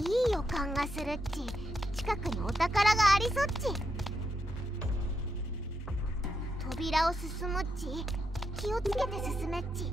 いい予感がするっち。近くにお宝がありそっち。扉を進むっち。気をつけて進めっち。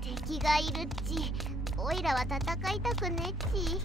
敵がいるっち。おいらは戦いたくねっち。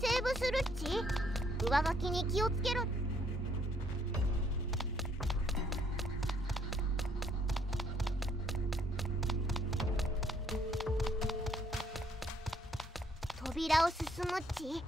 セーブするっち。上書きに気をつけろ扉っち。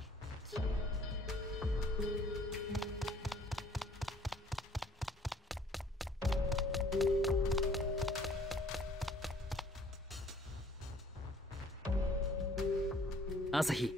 朝日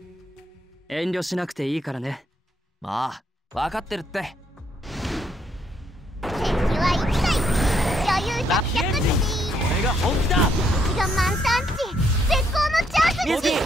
遠慮しなくていいからね。まあ分かってるって。敵は1体余裕ラッキーエンジン100これが本気だ。敵が満タンチ。絶好のチャンスミズ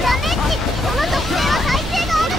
ダメっちその特性は耐性がある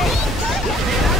Yeah.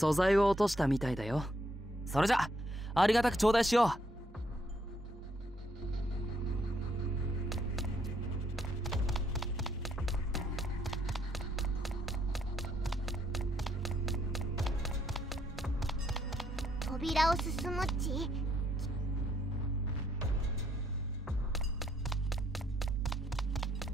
素材を落としたみたいだよ。それじゃありがたく頂戴しよ扉を進む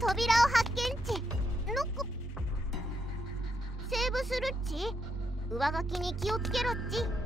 扉を発見ちノックセーブするっち上書きに気をつけろっち。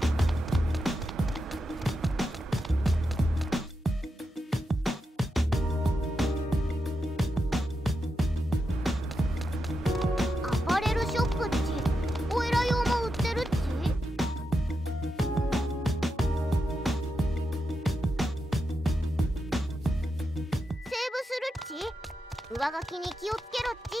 上書きに気をつけろっち。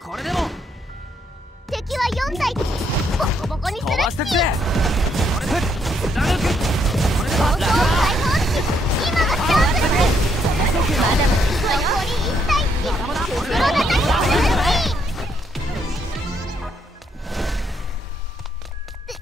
うこれでも。敵は4体。ボコボコにする飛ばしてくぜこれ。でダルクこれで。放送解放値今がチャンスまだまだ残り1体。値袋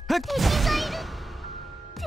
叩きする敵がい。る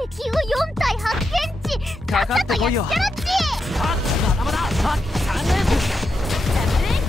敵を4体発見値かかってこいよ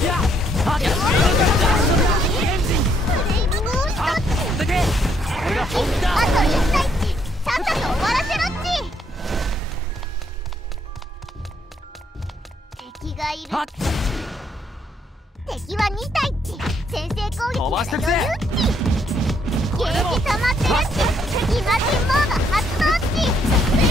こ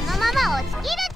のまま押し切る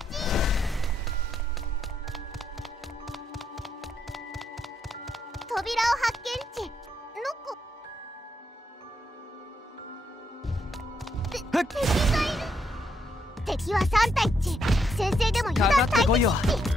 来いよ。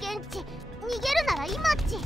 見っち逃げるなら今っち。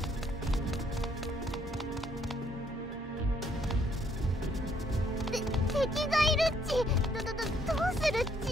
て敵がいるっち。どどどどうするっち？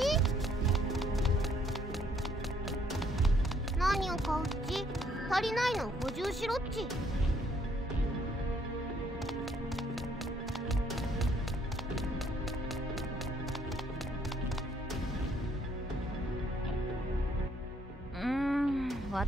何を買うっち？足りないの？補充しろっち。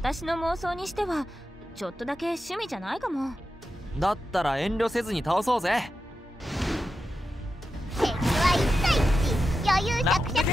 私の妄想にしてはちょっとだけ趣味じゃないかも。だったら遠慮せずに倒そうぜ。敵は一体っち余裕しゃくしゃくぶ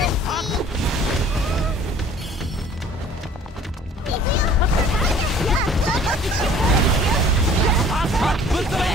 っ飛べ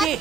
ヘッ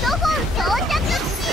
ドホン装着っち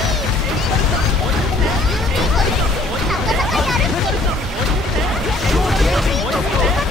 なかなかやるっ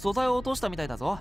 素材を落としたみたいだぞ。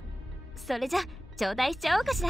それじゃ頂戴しちゃおうかしら。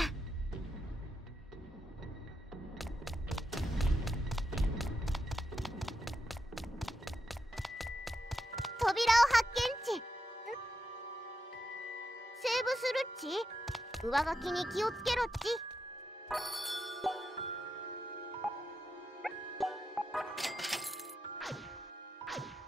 扉を発見ちセーブするっち上書きに気をつけろっち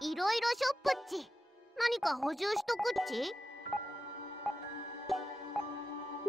いろいろショップっち何か補充しとくっち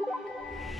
Thank you.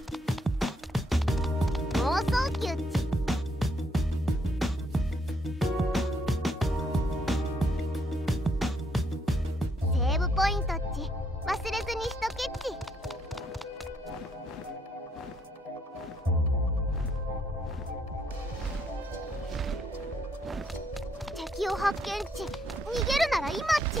敵を発見ち逃げるなら今っち。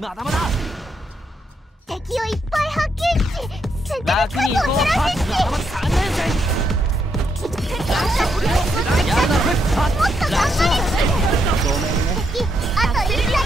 まだまだ。敵をいっぱい発見ち先手でを減らせっちまだまだ3年生やるだろもっと頑張れ。っち敵あと1体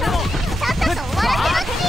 さっさと終わらせろっち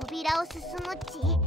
扉を進むっち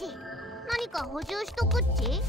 ち何か補充しとくっち？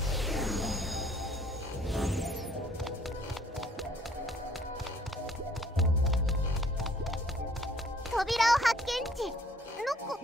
扉を発見ち。のこ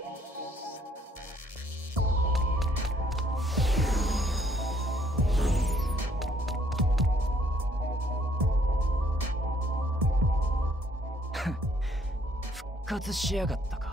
復活しやがったか。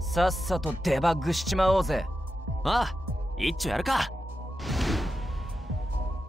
さっさとデバッグしちまおうぜ。ああ一丁やるか。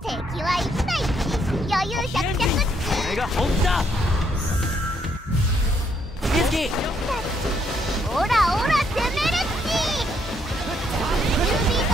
敵は一対一余裕百脚っちこれが本気だ。水木オラオラ攻めるっちユービート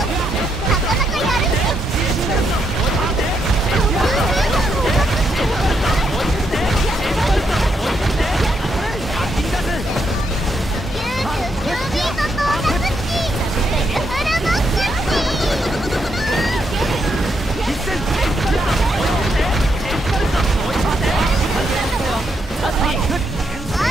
なかなかやるっち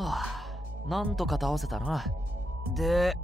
あ。なんとか倒せたな。で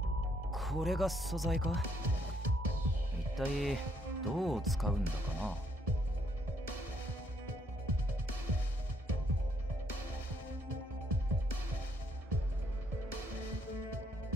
これが素材か？一体どう使うんだか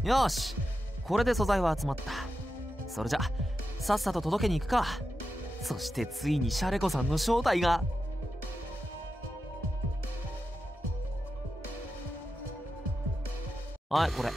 な？よしこれで素材は集まった。それじゃさっさと届けに行くか。そしてついにシャレコさんの正体が。はいこれ。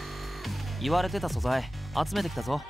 言われてた素材集めてきたぞ。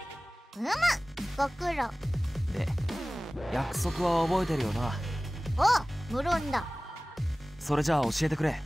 うむご苦労。で約束は覚えてるよな。お無論だ。それじゃあ教えてくれ。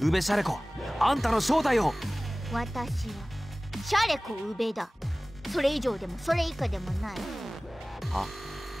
宇部シャレコあんたの正体を。私はシャレコウベだ。それ以上でもそれ以下でもない。は？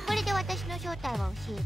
これで私の正体は教え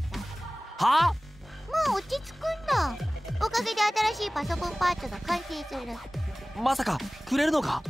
た。は？もう落ち着くんだ。おかげで新しいパソコンパーツが完成するまさかくれるのか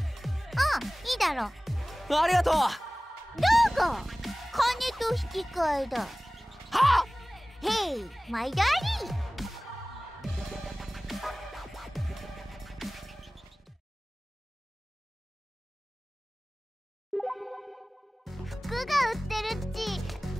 だろう。ありがとう。だが金と引き換えだ。は Hey my darling 服が売ってるっち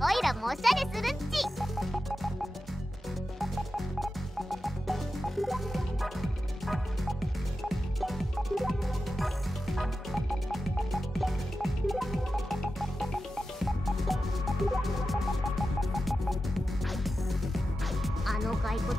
おいらもおしゃれするっち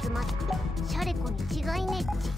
の骸骨マスクシャレコに違いねっち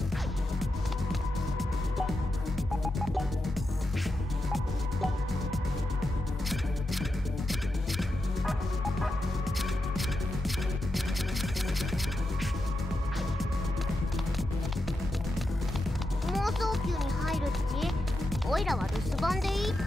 妄想球に入るっち？おいらは留守番でいいっち？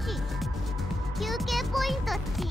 休憩ポイントっち？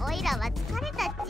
おいらは疲れたっち？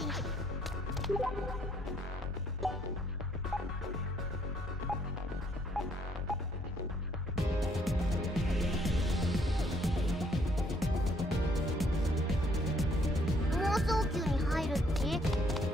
っち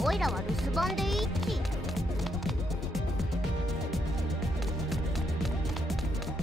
おいらは留守番でいいっち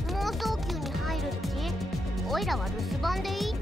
妄想球に入るっちおいらは留守番でいいっ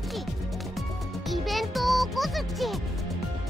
ちイベントを起こすっち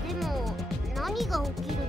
でも何が起きるっ